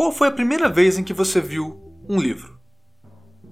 Qual foi a primeira vez em que você viu um livro?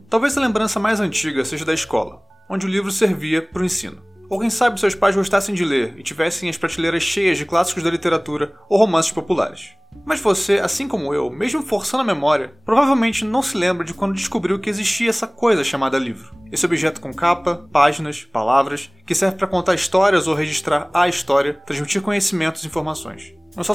Talvez a lembrança mais antiga seja da escola, onde o livro servia para o ensino. Ou quem sabe seus pais gostassem de ler e tivessem as prateleiras cheias de clássicos da literatura ou romances populares. Mas você, assim como eu, mesmo forçando a memória, provavelmente não se lembra de quando descobriu que existia essa coisa chamada livro. Esse objeto com capa, páginas, palavras, que serve para contar histórias ou registrar a história, transmitir conhecimentos e informações. Nós só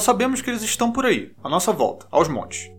sabemos que eles estão por aí, à nossa volta, aos montes.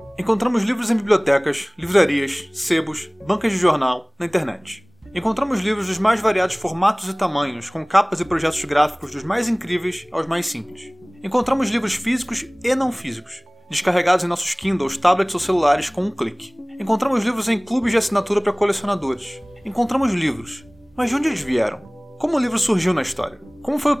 Encontramos livros em bibliotecas, livrarias, sebos, bancas de jornal, na internet. Encontramos livros dos mais variados formatos e tamanhos, com capas e projetos gráficos dos mais incríveis aos mais simples. Encontramos livros físicos e não físicos, descarregados em nossos Kindles, tablets ou celulares com um clique. Encontramos livros em clubes de assinatura para colecionadores. Encontramos livros. Mas de onde eles vieram? Como o livro surgiu na história? Como foi o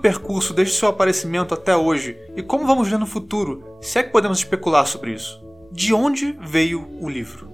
percurso desde seu aparecimento até hoje? E como vamos ver no futuro, se é que podemos especular sobre isso? De onde veio o livro?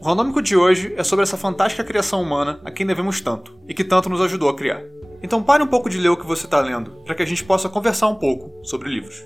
O Randômico de hoje é sobre essa fantástica criação humana a quem devemos tanto e que tanto nos ajudou a criar. Então pare um pouco de ler o que você está lendo, para que a gente possa conversar um pouco sobre livros.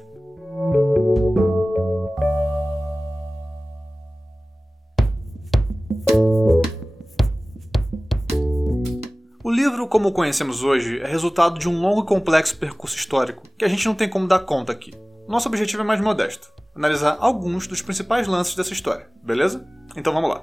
O livro, como o conhecemos hoje, é resultado de um longo e complexo percurso histórico que a gente não tem como dar conta aqui. Nosso objetivo é mais modesto: analisar alguns dos principais lances dessa história, beleza? Então vamos lá.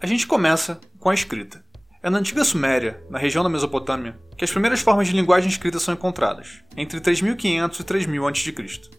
A gente começa com a escrita. É na antiga Suméria, na região da Mesopotâmia, que as primeiras formas de linguagem escrita são encontradas, entre 3500 e 3000 a.C.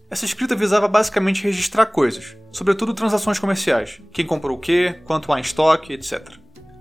Essa escrita visava basicamente registrar coisas, sobretudo transações comerciais, quem comprou o que, quanto há em estoque, etc.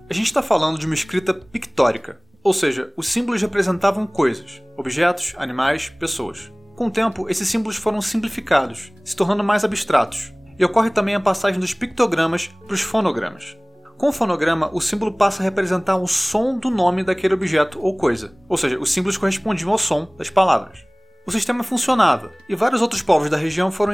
A gente está falando de uma escrita pictórica, ou seja, os símbolos representavam coisas, objetos, animais, pessoas. Com o tempo, esses símbolos foram simplificados, se tornando mais abstratos, e ocorre também a passagem dos pictogramas para os fonogramas. Com o fonograma, o símbolo passa a representar o som do nome daquele objeto ou coisa, ou seja, os símbolos correspondiam ao som das palavras. O sistema funcionava, e vários outros povos da região foram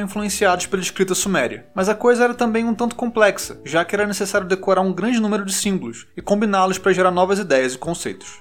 influenciados pela escrita suméria, mas a coisa era também um tanto complexa, já que era necessário decorar um grande número de símbolos e combiná-los para gerar novas ideias e conceitos.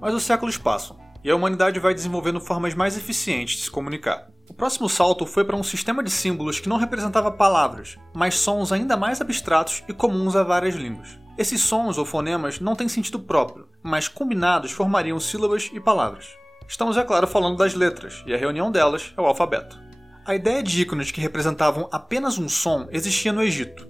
Mas os séculos passam, e a humanidade vai desenvolvendo formas mais eficientes de se comunicar. O próximo salto foi para um sistema de símbolos que não representava palavras, mas sons ainda mais abstratos e comuns a várias línguas. Esses sons ou fonemas não têm sentido próprio, mas combinados formariam sílabas e palavras. Estamos, é claro, falando das letras, e a reunião delas é o alfabeto. A ideia de ícones que representavam apenas um som existia no Egito,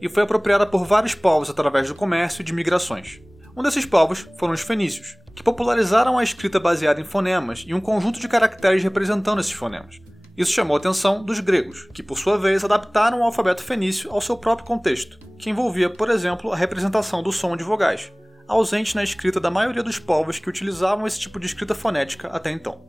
e foi apropriada por vários povos através do comércio e de migrações. Um desses povos foram os fenícios, que popularizaram a escrita baseada em fonemas e um conjunto de caracteres representando esses fonemas. Isso chamou a atenção dos gregos, que por sua vez adaptaram o alfabeto fenício ao seu próprio contexto, que envolvia, por exemplo, a representação do som de vogais, ausente na escrita da maioria dos povos que utilizavam esse tipo de escrita fonética até então.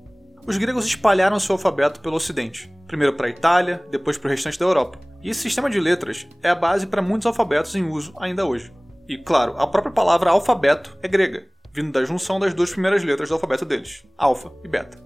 Os gregos espalharam seu alfabeto pelo ocidente, primeiro para a Itália, depois para o restante da Europa. E esse sistema de letras é a base para muitos alfabetos em uso ainda hoje. E, claro, a própria palavra alfabeto é grega, vindo da junção das duas primeiras letras do alfabeto deles, alfa e beta.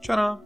Tcharam!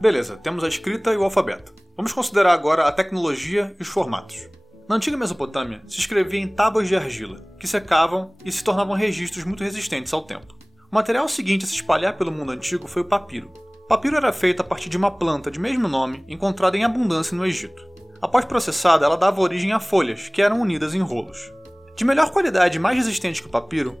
Beleza, temos a escrita e o alfabeto. Vamos considerar agora a tecnologia e os formatos. Na antiga Mesopotâmia, se escrevia em tábuas de argila, que secavam e se tornavam registros muito resistentes ao tempo. O material seguinte a se espalhar pelo mundo antigo foi o papiro. Papiro era feito a partir de uma planta de mesmo nome encontrada em abundância no Egito. Após processada, ela dava origem a folhas, que eram unidas em rolos. De melhor qualidade e mais resistente que o papiro,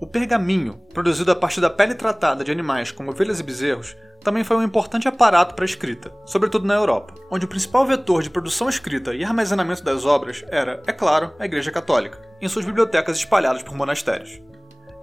o pergaminho, produzido a partir da pele tratada de animais como ovelhas e bezerros, também foi um importante aparato para a escrita, sobretudo na Europa, onde o principal vetor de produção escrita e armazenamento das obras era, é claro, a Igreja Católica, em suas bibliotecas espalhadas por monastérios.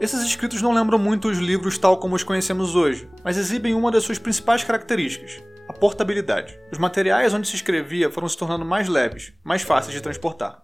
Esses escritos não lembram muito os livros tal como os conhecemos hoje, mas exibem uma das suas principais características, a portabilidade. Os materiais onde se escrevia foram se tornando mais leves, mais fáceis de transportar.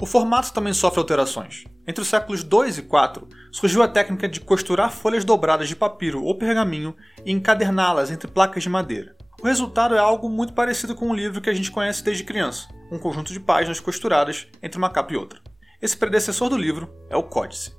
O formato também sofre alterações. Entre os séculos 2 e 4, surgiu a técnica de costurar folhas dobradas de papiro ou pergaminho e encaderná-las entre placas de madeira. O resultado é algo muito parecido com um livro que a gente conhece desde criança, um conjunto de páginas costuradas entre uma capa e outra. Esse predecessor do livro é o códice.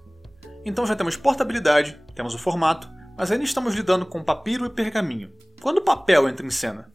Então já temos portabilidade, temos o formato, mas ainda estamos lidando com papiro e pergaminho. Quando o papel entra em cena?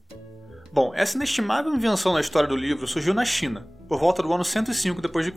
Bom, essa inestimável invenção na história do livro surgiu na China, por volta do ano 105 d.C.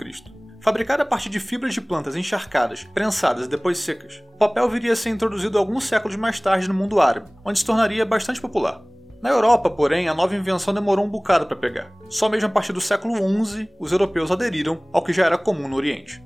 Fabricada a partir de fibras de plantas encharcadas, prensadas e depois secas, o papel viria a ser introduzido alguns séculos mais tarde no mundo árabe, onde se tornaria bastante popular. Na Europa, porém, a nova invenção demorou um bocado para pegar. Só mesmo a partir do século XI os europeus aderiram ao que já era comum no Oriente.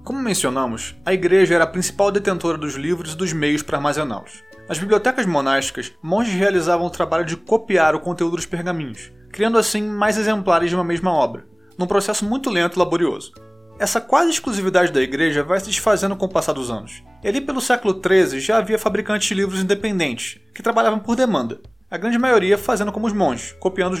Como mencionamos, a igreja era a principal detentora dos livros e dos meios para armazená-los. Nas bibliotecas monásticas, monges realizavam o trabalho de copiar o conteúdo dos pergaminhos, criando assim mais exemplares de uma mesma obra, num processo muito lento e laborioso. Essa quase exclusividade da igreja vai se desfazendo com o passar dos anos. Ali pelo século XIII já havia fabricantes de livros independentes, que trabalhavam por demanda, a grande maioria fazendo como os monges, copiando os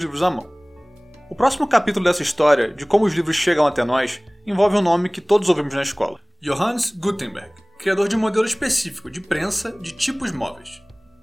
livros à mão. O próximo capítulo dessa história, de como os livros chegam até nós, envolve um nome que todos ouvimos na escola: Johannes Gutenberg, criador de um modelo específico de prensa de tipos móveis.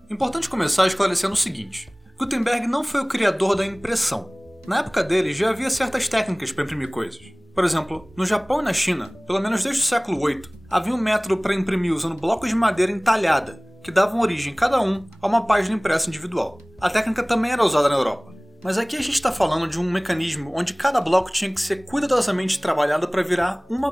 Importante começar esclarecendo o seguinte: Gutenberg não foi o criador da impressão. Na época dele já havia certas técnicas para imprimir coisas. Por exemplo, no Japão e na China, pelo menos desde o século VIII, havia um método para imprimir usando blocos de madeira entalhada, que davam origem cada um a uma página impressa individual. A técnica também era usada na Europa. Mas aqui a gente está falando de um mecanismo onde cada bloco tinha que ser cuidadosamente trabalhado para virar uma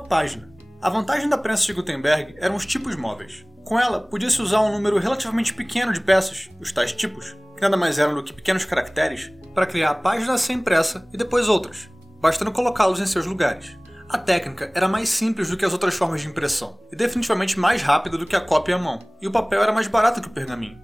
página. A vantagem da prensa de Gutenberg eram os tipos móveis. Com ela, podia-se usar um número relativamente pequeno de peças, os tais tipos, que nada mais eram do que pequenos caracteres, para criar a página a ser impressa e depois outras, bastando colocá-los em seus lugares. A técnica era mais simples do que as outras formas de impressão, e definitivamente mais rápida do que a cópia à mão, e o papel era mais barato que o pergaminho.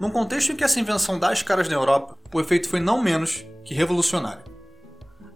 Num contexto em que essa invenção dá as caras na Europa, o efeito foi não menos que revolucionário.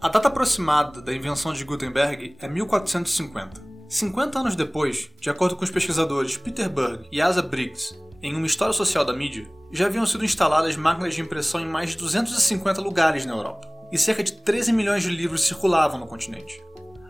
A data aproximada da invenção de Gutenberg é 1450. 50 anos depois, de acordo com os pesquisadores Peter Berg e Asa Briggs, em uma história social da mídia, já haviam sido instaladas máquinas de impressão em mais de 250 lugares na Europa, e cerca de 13 milhões de livros circulavam no continente.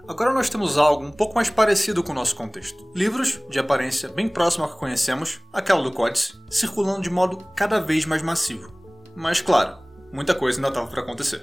Agora nós temos algo um pouco mais parecido com o nosso contexto. Livros, de aparência bem próxima ao que conhecemos, aquela do Códice, circulando de modo cada vez mais massivo. Mas claro, muita coisa ainda estava para acontecer.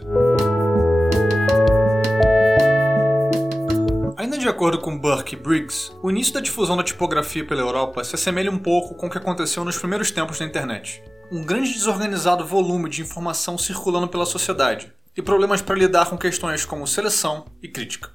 De acordo com Burke e Briggs, o início da difusão da tipografia pela Europa se assemelha um pouco com o que aconteceu nos primeiros tempos da internet. Um grande desorganizado volume de informação circulando pela sociedade, e problemas para lidar com questões como seleção e crítica.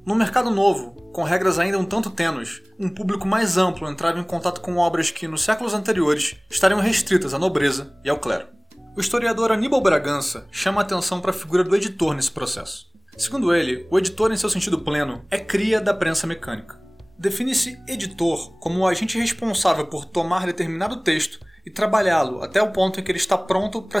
No mercado novo, com regras ainda um tanto tênues, um público mais amplo entrava em contato com obras que, nos séculos anteriores, estariam restritas à nobreza e ao clero. O historiador Aníbal Bragança chama a atenção para a figura do editor nesse processo. Segundo ele, o editor, em seu sentido pleno, é cria da prensa mecânica. Define-se editor como o agente responsável por tomar determinado texto e trabalhá-lo até o ponto em que ele está pronto para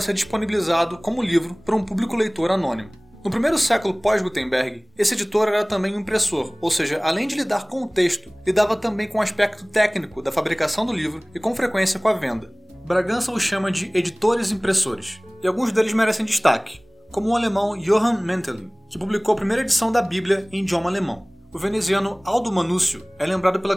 ser disponibilizado como livro para um público leitor anônimo. No primeiro século pós-Gutenberg, esse editor era também um impressor, ou seja, além de lidar com o texto, lidava também com o aspecto técnico da fabricação do livro e com frequência com a venda. Bragança os chama de editores impressores, e alguns deles merecem destaque, como o alemão Johann Mentelin, que publicou a primeira edição da Bíblia em idioma alemão. O veneziano Aldo Manúcio é lembrado pela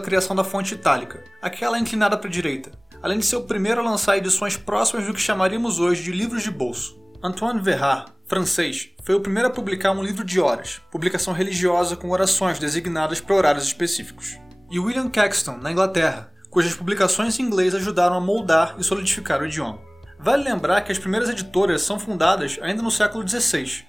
criação da fonte itálica, aquela inclinada para a direita, além de ser o primeiro a lançar edições próximas do que chamaríamos hoje de livros de bolso. Antoine Verrat francês, foi o primeiro a publicar um livro de horas, publicação religiosa com orações designadas para horários específicos. E William Caxton, na Inglaterra, cujas publicações em inglês ajudaram a moldar e solidificar o idioma. Vale lembrar que as primeiras editoras são fundadas ainda no século XVI,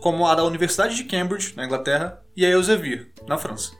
como a da Universidade de Cambridge, na Inglaterra, e a Elsevier, na França.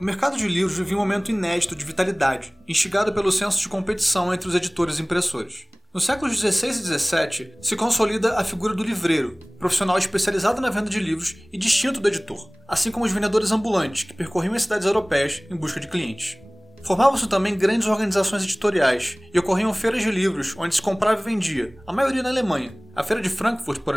O mercado de livros vivia um momento inédito de vitalidade, instigado pelo senso de competição entre os editores e impressores. Nos séculos XVI e XVII, se consolida a figura do livreiro, profissional especializado na venda de livros e distinto do editor, assim como os vendedores ambulantes que percorriam as cidades europeias em busca de clientes. Formavam-se também grandes organizações editoriais e ocorriam feiras de livros onde se comprava e vendia, a maioria na Alemanha. A Feira de Frankfurt, por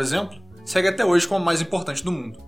exemplo, segue até hoje como a mais importante do mundo.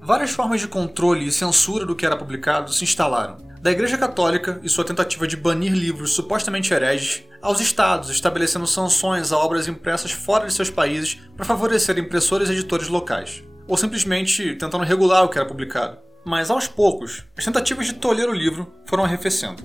Várias formas de controle e censura do que era publicado se instalaram, da Igreja Católica e sua tentativa de banir livros supostamente hereges, aos estados estabelecendo sanções a obras impressas fora de seus países para favorecer impressores e editores locais, ou simplesmente tentando regular o que era publicado. Mas aos poucos, as tentativas de tolher o livro foram arrefecendo.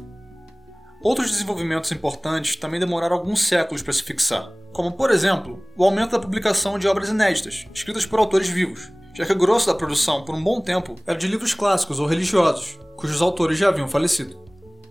Outros desenvolvimentos importantes também demoraram alguns séculos para se fixar, como por exemplo o aumento da publicação de obras inéditas, escritas por autores vivos, já que o grosso da produção, por um bom tempo, era de livros clássicos ou religiosos, cujos autores já haviam falecido.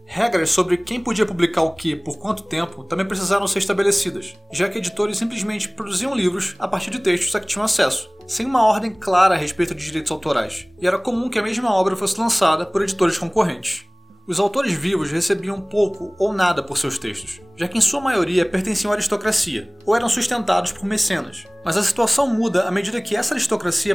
Regras sobre quem podia publicar o que por quanto tempo também precisaram ser estabelecidas, já que editores simplesmente produziam livros a partir de textos a que tinham acesso, sem uma ordem clara a respeito de direitos autorais, e era comum que a mesma obra fosse lançada por editores concorrentes. Os autores vivos recebiam pouco ou nada por seus textos, já que em sua maioria pertenciam à aristocracia ou eram sustentados por mecenas. Mas a situação muda à medida que essa aristocracia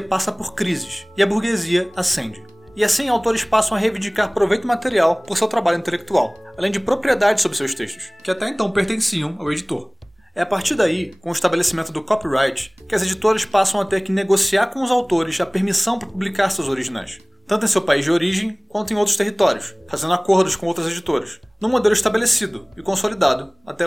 passa por crises e a burguesia ascende. E assim autores passam a reivindicar proveito material por seu trabalho intelectual, além de propriedade sobre seus textos, que até então pertenciam ao editor. É a partir daí, com o estabelecimento do copyright, que as editoras passam a ter que negociar com os autores a permissão para publicar seus originais tanto em seu país de origem quanto em outros territórios, fazendo acordos com outras editoras, num modelo estabelecido e consolidado até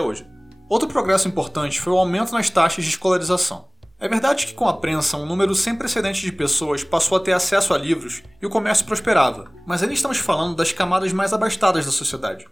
hoje. Outro progresso importante foi o aumento nas taxas de escolarização. É verdade que com a prensa um número sem precedentes de pessoas passou a ter acesso a livros e o comércio prosperava, mas ainda estamos falando das camadas mais abastadas da sociedade.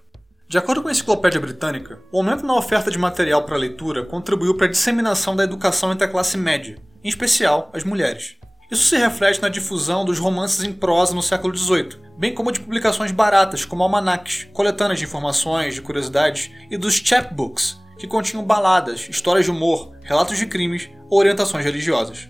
De acordo com a Enciclopédia Britânica, o aumento na oferta de material para leitura contribuiu para a disseminação da educação entre a classe média, em especial as mulheres. Isso se reflete na difusão dos romances em prosa no século XVIII, bem como de publicações baratas, como almanacs, coletâneas de informações, de curiosidades, e dos chapbooks, que continham baladas, histórias de humor, relatos de crimes ou orientações religiosas.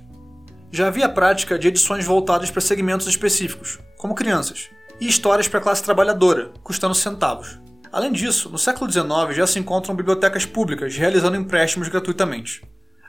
Já havia prática de edições voltadas para segmentos específicos, como crianças, e histórias para a classe trabalhadora, custando centavos. Além disso, no século XIX já se encontram bibliotecas públicas realizando empréstimos gratuitamente.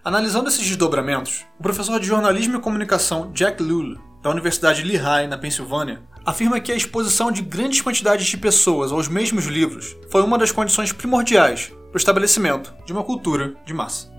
Analisando esses desdobramentos, o professor de jornalismo e comunicação Jack Lule, da Universidade Lehigh, na Pensilvânia, afirma que a exposição de grandes quantidades de pessoas aos mesmos livros foi uma das condições primordiais para o estabelecimento de uma cultura de massa.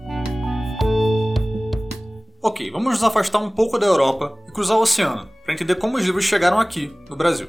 Ok, vamos nos afastar um pouco da Europa e cruzar o oceano para entender como os livros chegaram aqui, no Brasil.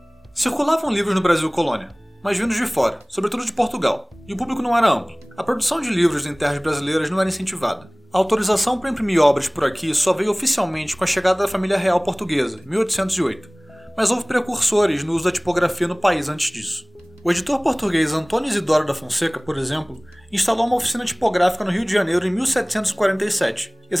Circulavam livros no Brasil colônia, mas vindos de fora, sobretudo de Portugal, e o público não era amplo. A produção de livros em terras brasileiras não era incentivada. A autorização para imprimir obras por aqui só veio oficialmente com a chegada da família real portuguesa, em 1808, mas houve precursores no uso da tipografia no país antes disso. O editor português Antônio Isidoro da Fonseca, por exemplo, instalou uma oficina tipográfica no Rio de Janeiro em 1747, e as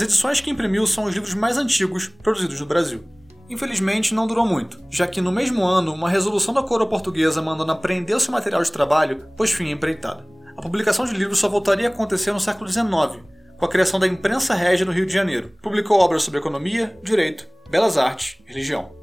edições que imprimiu são os livros mais antigos produzidos no Brasil. Infelizmente, não durou muito, já que no mesmo ano, uma resolução da coroa portuguesa mandando apreender seu material de trabalho pôs fim à empreitada. A publicação de livros só voltaria a acontecer no século XIX, com a criação da Imprensa Régia no Rio de Janeiro. Publicou obras sobre economia, direito, belas artes e religião.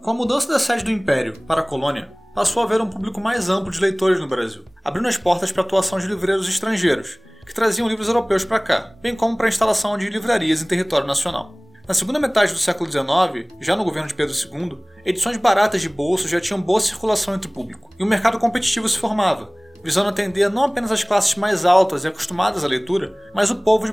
Com a mudança da sede do Império para a colônia, passou a haver um público mais amplo de leitores no Brasil, abrindo as portas para a atuação de livreiros estrangeiros, que traziam livros europeus para cá, bem como para a instalação de livrarias em território nacional. Na segunda metade do século XIX, já no governo de Pedro II, edições baratas de bolso já tinham boa circulação entre o público, e um mercado competitivo se formava, visando atender não apenas as classes mais altas e acostumadas à leitura, mas o povo de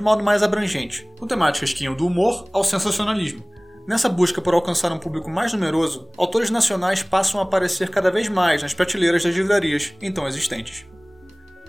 modo mais abrangente, com temáticas que iam do humor ao sensacionalismo. Nessa busca por alcançar um público mais numeroso, autores nacionais passam a aparecer cada vez mais nas prateleiras das livrarias então existentes.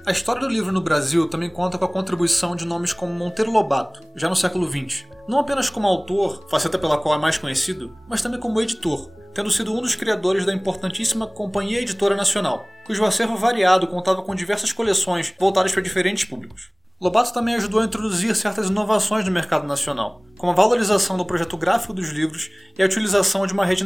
A história do livro no Brasil também conta com a contribuição de nomes como Monteiro Lobato, já no século XX, não apenas como autor, faceta pela qual é mais conhecido, mas também como editor, tendo sido um dos criadores da importantíssima Companhia Editora Nacional, cujo acervo variado contava com diversas coleções voltadas para diferentes públicos. Lobato também ajudou a introduzir certas inovações no mercado nacional, como a valorização do projeto gráfico dos livros e a utilização de uma rede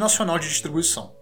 nacional de distribuição.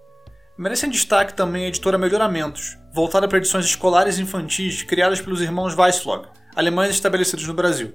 Merece destaque também a editora Melhoramentos, voltada para edições escolares e infantis criadas pelos irmãos Weisslog, alemães estabelecidos no Brasil.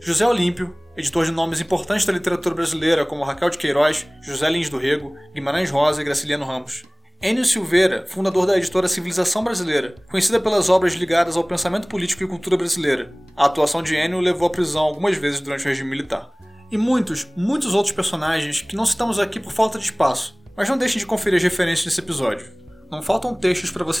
José Olímpio, editor de nomes importantes da literatura brasileira como Raquel de Queiroz, José Lins do Rego, Guimarães Rosa e Graciliano Ramos. Enio Silveira, fundador da editora Civilização Brasileira, conhecida pelas obras ligadas ao pensamento político e cultura brasileira. A atuação de Enio levou à prisão algumas vezes durante o regime militar. E muitos, muitos outros personagens que não citamos aqui por falta de espaço, mas não deixem de conferir as referências desse episódio. Não faltam textos para você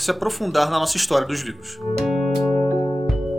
se aprofundar na nossa história dos livros.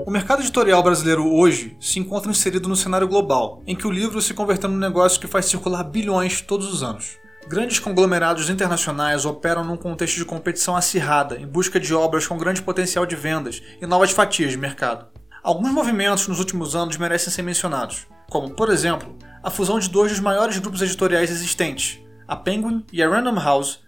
O mercado editorial brasileiro hoje se encontra inserido no cenário global, em que o livro se converteu num negócio que faz circular bilhões todos os anos. Grandes conglomerados internacionais operam num contexto de competição acirrada, em busca de obras com grande potencial de vendas e novas fatias de mercado. Alguns movimentos nos últimos anos merecem ser mencionados, como, por exemplo, a fusão de dois dos maiores grupos editoriais existentes, a Penguin e a Random House,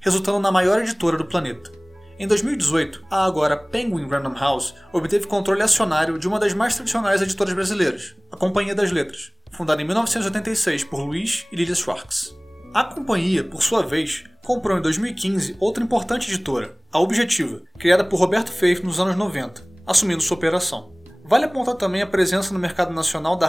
resultando na maior editora do planeta. Em 2018, a agora Penguin Random House obteve controle acionário de uma das mais tradicionais editoras brasileiras, a Companhia das Letras, fundada em 1986 por Luiz e Lilia Schwartz. A companhia, por sua vez, comprou em 2015 outra importante editora, a Objetiva, criada por Roberto Feif nos anos 90, assumindo sua operação. Vale apontar também a presença no mercado nacional da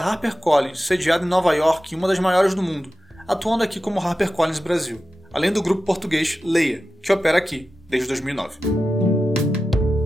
HarperCollins, sediada em Nova York e uma das maiores do mundo, atuando aqui como HarperCollins Brasil, além do grupo português Leia, que opera aqui, desde 2009.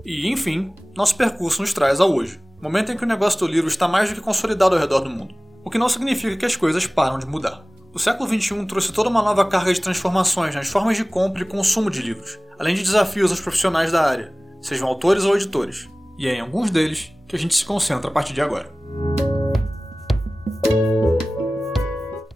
E, enfim, nosso percurso nos traz ao hoje, momento em que o negócio do livro está mais do que consolidado ao redor do mundo, o que não significa que as coisas param de mudar. O século XXI trouxe toda uma nova carga de transformações nas formas de compra e consumo de livros, além de desafios aos profissionais da área, sejam autores ou editores. E é em alguns deles que a gente se concentra a partir de agora.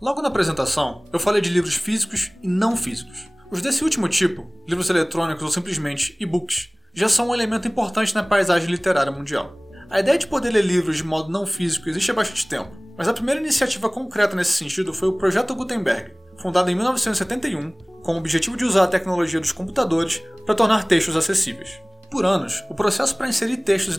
Logo na apresentação, eu falei de livros físicos e não físicos. Os desse último tipo, livros eletrônicos ou simplesmente e-books, já são um elemento importante na paisagem literária mundial. A ideia de poder ler livros de modo não físico existe há bastante tempo, mas a primeira iniciativa concreta nesse sentido foi o Projeto Gutenberg, fundado em 1971, com o objetivo de usar a tecnologia dos computadores para tornar textos acessíveis. Por anos, o processo para inserir textos e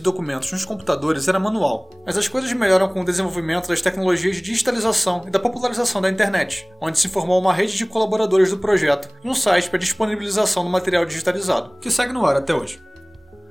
documentos nos computadores era manual, mas as coisas melhoram com o desenvolvimento das tecnologias de digitalização e da popularização da internet, onde se formou uma rede de colaboradores do projeto e um site para disponibilização do material digitalizado, que segue no ar até hoje.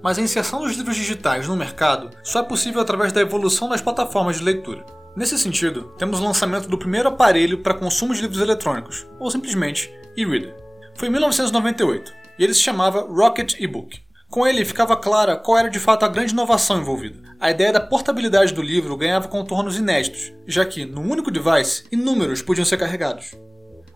Mas a inserção dos livros digitais no mercado só é possível através da evolução das plataformas de leitura. Nesse sentido, temos o lançamento do primeiro aparelho para consumo de livros eletrônicos, ou simplesmente e-reader. Foi em 1998, e ele se chamava Rocket eBook. Com ele ficava clara qual era de fato a grande inovação envolvida. A ideia da portabilidade do livro ganhava contornos inéditos, já que, num único device, inúmeros podiam ser carregados.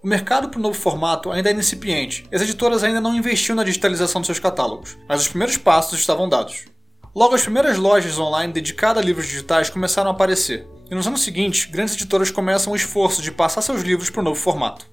O mercado para o novo formato ainda é incipiente, e as editoras ainda não investiam na digitalização de seus catálogos, mas os primeiros passos estavam dados. Logo, as primeiras lojas online dedicadas a livros digitais começaram a aparecer, e nos anos seguintes, grandes editoras começam o esforço de passar seus livros para o novo formato.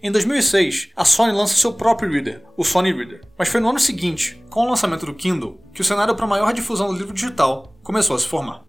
Em 2006, a Sony lança seu próprio reader, o Sony Reader. Mas foi no ano seguinte, com o lançamento do Kindle, que o cenário para maior difusão do livro digital começou a se formar.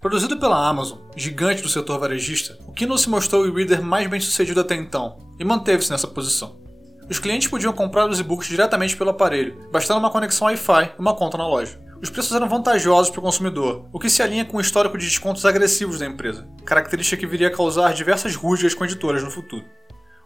Produzido pela Amazon, gigante do setor varejista, o Kindle se mostrou o e-reader mais bem sucedido até então e manteve-se nessa posição. Os clientes podiam comprar os e-books diretamente pelo aparelho, bastando uma conexão Wi-Fi e uma conta na loja. Os preços eram vantajosos para o consumidor, o que se alinha com o histórico de descontos agressivos da empresa, característica que viria a causar diversas rusgas com editoras no futuro.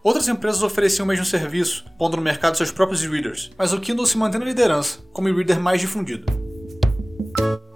Outras empresas ofereciam o mesmo serviço, pondo no mercado seus próprios e-readers, mas o Kindle se mantém na liderança, como e-reader mais difundido.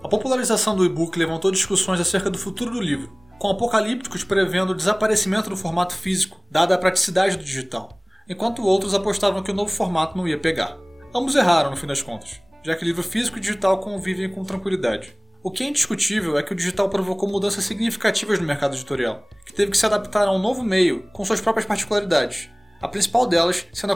A popularização do e-book levantou discussões acerca do futuro do livro, com apocalípticos prevendo o desaparecimento do formato físico, dada a praticidade do digital, enquanto outros apostavam que o novo formato não ia pegar. Ambos erraram no fim das contas, já que livro físico e digital convivem com tranquilidade. O que é indiscutível é que o digital provocou mudanças significativas no mercado editorial, que teve que se adaptar a um novo meio com suas próprias particularidades, a principal delas sendo a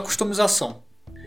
customização.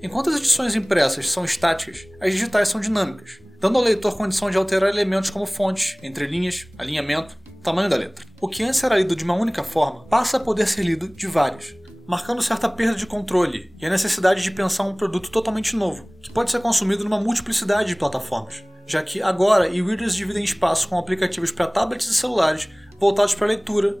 Enquanto as edições impressas são estáticas, as digitais são dinâmicas, dando ao leitor condição de alterar elementos como fontes, entrelinhas, alinhamento, tamanho da letra. O que antes era lido de uma única forma passa a poder ser lido de várias, marcando certa perda de controle e a necessidade de pensar um produto totalmente novo, que pode ser consumido numa multiplicidade de plataformas, já que agora e-readers dividem espaço com aplicativos para tablets e celulares voltados para leitura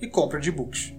e compra de e-books.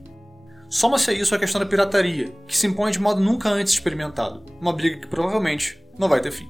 Soma-se a isso a questão da pirataria, que se impõe de modo nunca antes experimentado, uma briga que provavelmente não vai ter fim.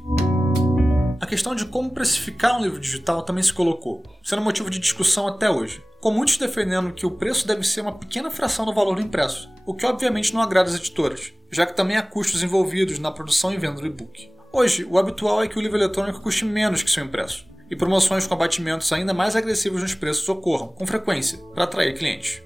A questão de como precificar um livro digital também se colocou, sendo motivo de discussão até hoje, com muitos defendendo que o preço deve ser uma pequena fração do valor do impresso, o que obviamente não agrada as editoras, já que também há custos envolvidos na produção e venda do e-book. Hoje, o habitual é que o livro eletrônico custe menos que seu impresso, e promoções com abatimentos ainda mais agressivos nos preços ocorram, com frequência, para atrair clientes.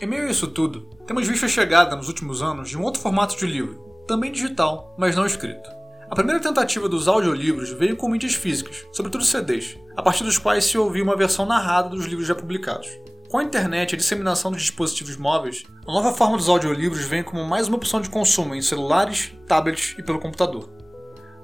Em meio a isso tudo, temos visto a chegada nos últimos anos de um outro formato de livro, também digital, mas não escrito. A primeira tentativa dos audiolivros veio com mídias físicas, sobretudo CDs, a partir dos quais se ouvia uma versão narrada dos livros já publicados. Com a internet e a disseminação dos dispositivos móveis, a nova forma dos audiolivros vem como mais uma opção de consumo em celulares, tablets e pelo computador.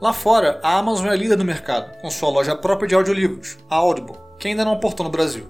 Lá fora, a Amazon é líder no mercado, com sua loja própria de audiolivros, a Audible, que ainda não aportou no Brasil.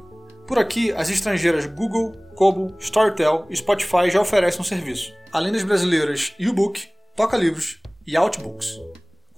Por aqui, as estrangeiras Google, Kobo, Storytel e Spotify já oferecem um serviço, além das brasileiras YouBook, Toca Livros e Outbooks.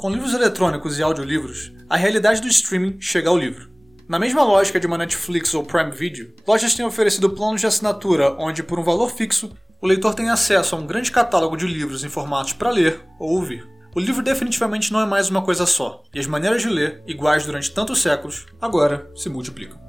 Com livros eletrônicos e audiolivros, a realidade do streaming chega ao livro. Na mesma lógica de uma Netflix ou Prime Video, lojas têm oferecido planos de assinatura onde, por um valor fixo, o leitor tem acesso a um grande catálogo de livros em formatos para ler ou ouvir. O livro definitivamente não é mais uma coisa só, e as maneiras de ler, iguais durante tantos séculos, agora se multiplicam.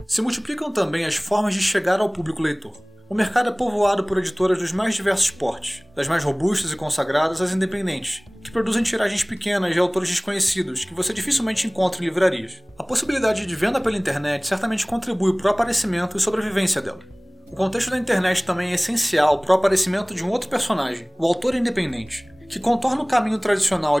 Se multiplicam também as formas de chegar ao público leitor. O mercado é povoado por editoras dos mais diversos portes, das mais robustas e consagradas às independentes, que produzem tiragens pequenas de autores desconhecidos que você dificilmente encontra em livrarias. A possibilidade de venda pela internet certamente contribui para o aparecimento e sobrevivência dela. O contexto da internet também é essencial para o aparecimento de um outro personagem, o autor independente, que contorna o caminho tradicional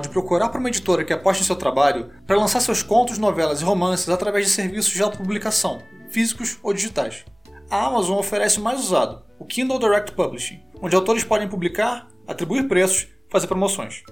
de procurar por uma editora que aposte em seu trabalho para lançar seus contos, novelas e romances através de serviços de autopublicação, físicos ou digitais. A Amazon oferece o mais usado, o Kindle Direct Publishing, onde autores podem publicar, atribuir preços, fazer promoções.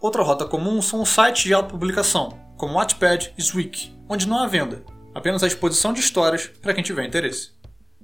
Outra rota comum são os sites de autopublicação, como Wattpad e Swik, onde não há venda, apenas a exposição de histórias para quem tiver interesse.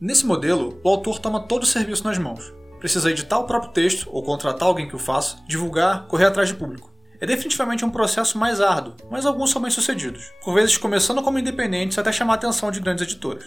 Nesse modelo, o autor toma todo o serviço nas mãos. Precisa editar o próprio texto ou contratar alguém que o faça, divulgar, correr atrás de público. É definitivamente um processo mais árduo, mas alguns são bem sucedidos, por vezes começando como independentes até chamar a atenção de grandes editoras.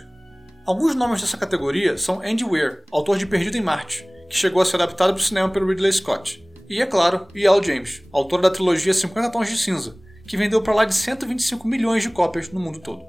Alguns nomes dessa categoria são Andy Weir, autor de Perdido em Marte, que chegou a ser adaptado para o cinema pelo Ridley Scott, e, é claro, E.L. James, autor da trilogia 50 Tons de Cinza, que vendeu para lá de 125 milhões de cópias no mundo todo.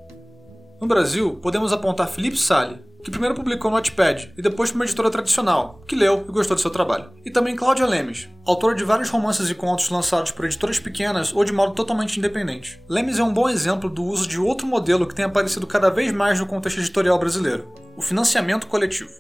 No Brasil, podemos apontar Felipe Sale, que primeiro publicou no Wattpad e depois para uma editora tradicional, que leu e gostou do seu trabalho. E também Cláudia Lemes, autora de vários romances e contos lançados por editoras pequenas ou de modo totalmente independente. Lemes é um bom exemplo do uso de outro modelo que tem aparecido cada vez mais no contexto editorial brasileiro, o financiamento coletivo.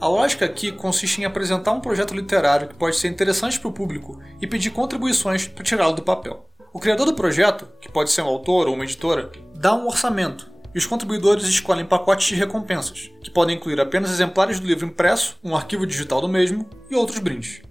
A lógica aqui consiste em apresentar um projeto literário que pode ser interessante para o público e pedir contribuições para tirá-lo do papel. O criador do projeto, que pode ser um autor ou uma editora, dá um orçamento, e os contribuidores escolhem pacotes de recompensas, que podem incluir apenas exemplares do livro impresso, um arquivo digital do mesmo e outros brindes.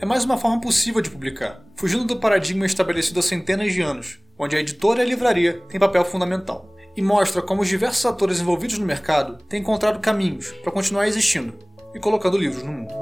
É mais uma forma possível de publicar, fugindo do paradigma estabelecido há centenas de anos, onde a editora e a livraria têm papel fundamental, e mostra como os diversos atores envolvidos no mercado têm encontrado caminhos para continuar existindo e colocando livros no mundo.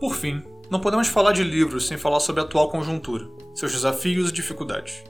Por fim, não podemos falar de livros sem falar sobre a atual conjuntura, seus desafios e dificuldades.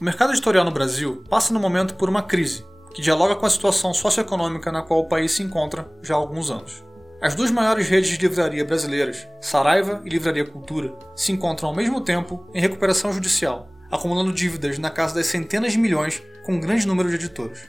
O mercado editorial no Brasil passa no momento por uma crise, que dialoga com a situação socioeconômica na qual o país se encontra já há alguns anos. As duas maiores redes de livraria brasileiras, Saraiva e Livraria Cultura, se encontram ao mesmo tempo em recuperação judicial, acumulando dívidas na casa das centenas de milhões com um grande número de editoras.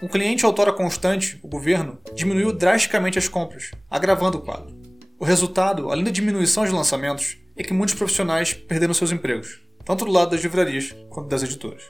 Um cliente autora constante, o governo, diminuiu drasticamente as compras, agravando o quadro. O resultado, além da diminuição de lançamentos, é que muitos profissionais perderam seus empregos tanto do lado das livrarias quanto das editoras.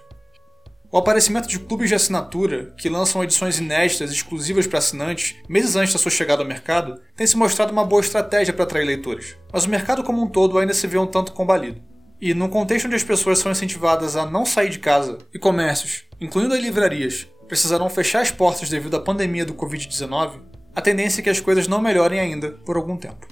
O aparecimento de clubes de assinatura, que lançam edições inéditas exclusivas para assinantes meses antes da sua chegada ao mercado, tem se mostrado uma boa estratégia para atrair leitores, mas o mercado como um todo ainda se vê um tanto combalido. E, num contexto onde as pessoas são incentivadas a não sair de casa e comércios, incluindo as livrarias, precisarão fechar as portas devido à pandemia do Covid-19, a tendência é que as coisas não melhorem ainda por algum tempo.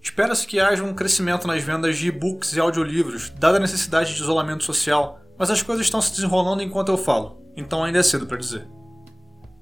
Espera-se que haja um crescimento nas vendas de e-books e audiolivros, dada a necessidade de isolamento social, mas as coisas estão se desenrolando enquanto eu falo, então ainda é cedo para dizer.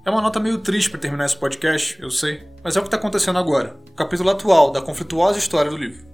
É uma nota meio triste para terminar esse podcast, eu sei, mas é o que está acontecendo agora, o capítulo atual da conflituosa história do livro.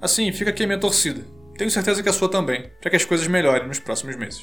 Assim, fica aqui a minha torcida. Tenho certeza que a sua também, para que as coisas melhorem nos próximos meses.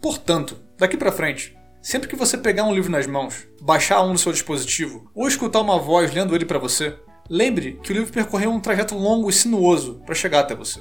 Portanto, daqui para frente, Sempre que você pegar um livro nas mãos, baixar um no seu dispositivo ou escutar uma voz lendo ele para você, lembre que o livro percorreu um trajeto longo e sinuoso para chegar até você.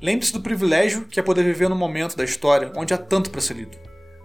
Lembre-se do privilégio que é poder viver no momento da história onde há tanto para ser lido.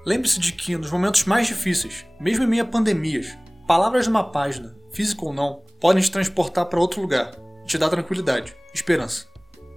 Lembre-se de que, nos momentos mais difíceis, mesmo em meio a pandemias, palavras de uma página, física ou não, podem te transportar para outro lugar e te dar tranquilidade, esperança.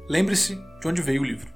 Lembre-se de onde veio o livro.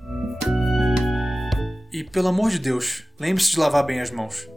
E, pelo amor de Deus, lembre-se de lavar bem as mãos.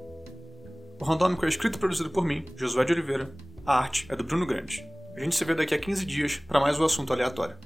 O Randômico é escrito e produzido por mim, Josué de Oliveira. A arte é do Bruno Grande. A gente se vê daqui a 15 dias para mais um assunto aleatório.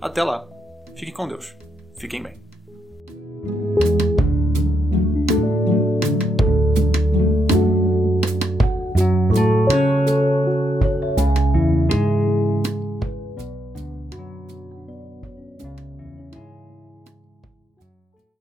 Até lá. Fiquem com Deus. Fiquem bem.